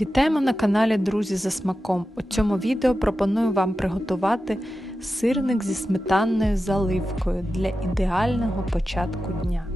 Вітаємо на каналі Друзі за смаком. У цьому відео пропоную вам приготувати сирник зі сметанною заливкою для ідеального початку дня.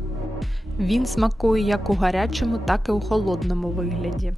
Він смакує як у гарячому, так і у холодному вигляді.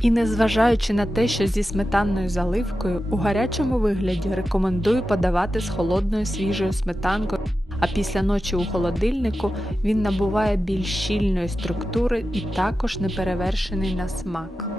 І незважаючи на те, що зі сметанною заливкою, у гарячому вигляді рекомендую подавати з холодною свіжою сметанкою, а після ночі у холодильнику він набуває більш щільної структури і також неперевершений на смак.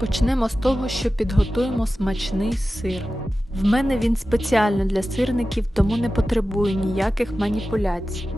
Почнемо з того, що підготуємо смачний сир. В мене він спеціально для сирників, тому не потребує ніяких маніпуляцій.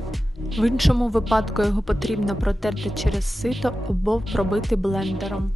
В іншому випадку його потрібно протерти через сито або пробити блендером.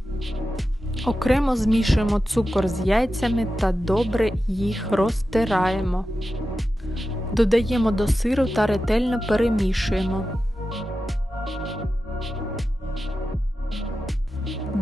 Окремо змішуємо цукор з яйцями та добре їх розтираємо. Додаємо до сиру та ретельно перемішуємо.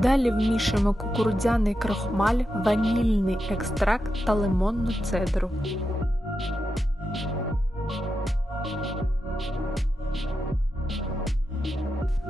Далі вмішуємо кукурудзяний крохмаль, ванільний екстракт та лимонну цедру.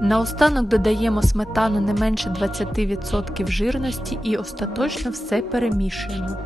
Наостанок додаємо сметану не менше 20% жирності і остаточно все перемішуємо.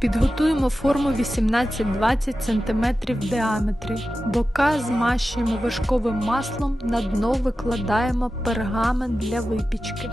Підготуємо форму 18-20 см в діаметрі. Бока змащуємо вершковим маслом, на дно викладаємо пергамент для випічки.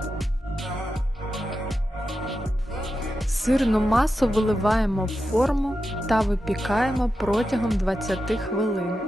Сирну масу виливаємо в форму та випікаємо протягом 20 хвилин.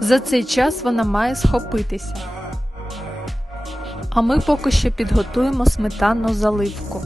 За цей час вона має схопитися. А ми поки що підготуємо сметанну заливку.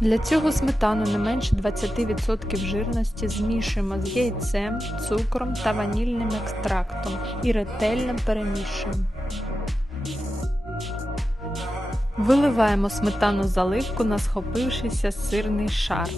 Для цього сметану не менше 20% жирності змішуємо з яйцем, цукром та ванільним екстрактом і ретельно перемішуємо. Виливаємо сметану заливку на схопившийся сирний шар.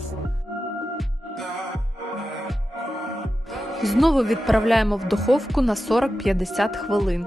Знову відправляємо в духовку на 40-50 хвилин.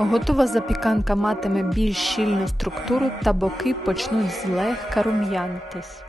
Готова запіканка матиме більш щільну структуру та боки почнуть злегка рум'янитись.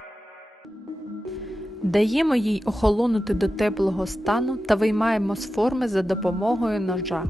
Даємо їй охолонути до теплого стану та виймаємо з форми за допомогою ножа,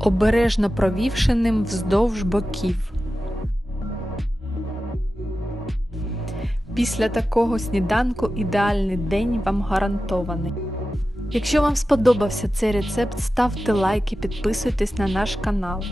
обережно провівши ним вздовж боків. Після такого сніданку ідеальний день вам гарантований. Якщо вам сподобався цей рецепт, ставте лайк і підписуйтесь на наш канал.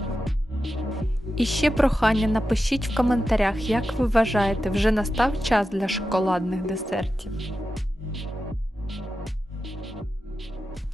І ще прохання напишіть в коментарях, як ви вважаєте, вже настав час для шоколадних десертів.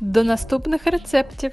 До наступних рецептів!